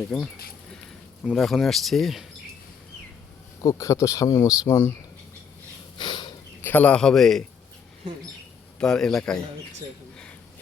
আলাইকুম। আমরা এখন আসছি কুখ্যাত শামীম ওসমান। খেলা হবে তার এলাকায়।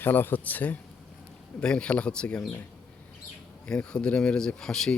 খেলা হচ্ছে। দেখেন খেলা হচ্ছে কেমনে। এখানে ক্ষুদিরামের যে ফাঁসি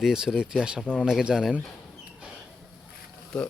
দিয়েছিল ইতিহাস আপনারা অনেকে জানেন। তো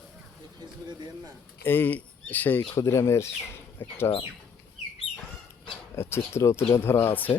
এই সেই ক্ষুদিরামের একটা চিত্র তুলে ধরা আছে।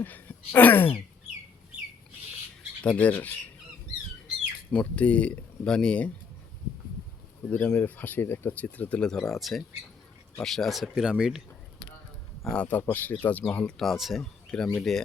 তাদের মূর্তি বানিয়ে ক্ষুদিরামের ফাঁসির একটা চিত্র তুলে ধরা আছে। পাশে আছে পিরামিড তার পাশে তাজমহলটা আছে। পিরামিডে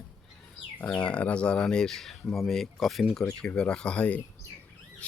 রাজা রানীর মামি কফিন করে কীভাবে রাখা হয়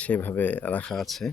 সেভাবে রাখা আছে।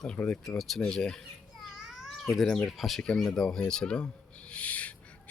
তারপরে দেখতে পাচ্ছেন এই যে ক্ষুদিরামের ফাঁসি কেমনে দেওয়া হয়েছিল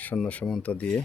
সৈন্য সামন্ত দিয়ে।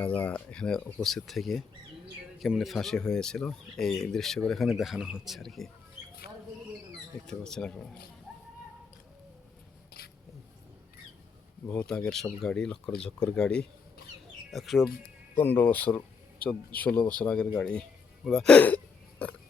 রাজা এখানে উপস্থিত থেকে কেমনি ফাঁসি হয়েছিল? এই দৃশ্যগুলো এখানে দেখানো হচ্ছে আর কি। দেখতে পাচ্ছেন আপনারা। বহুত আগের সব গাড়ি, লক্কর ঝক্কর গাড়ি, একশো পনেরো বছর, চোদ্দ, ষোলো বছর আগের গাড়ি ওগুলা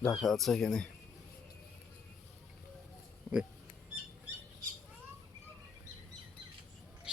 রাখা আছে এখানে।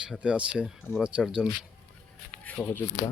সাথে আছে আমরা চারজন সহযোদ্ধা।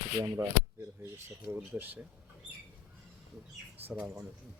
থেকে আমরা বের হয়ে গেছি সফরের উদ্দেশ্যে। সালাম আলাইকুম।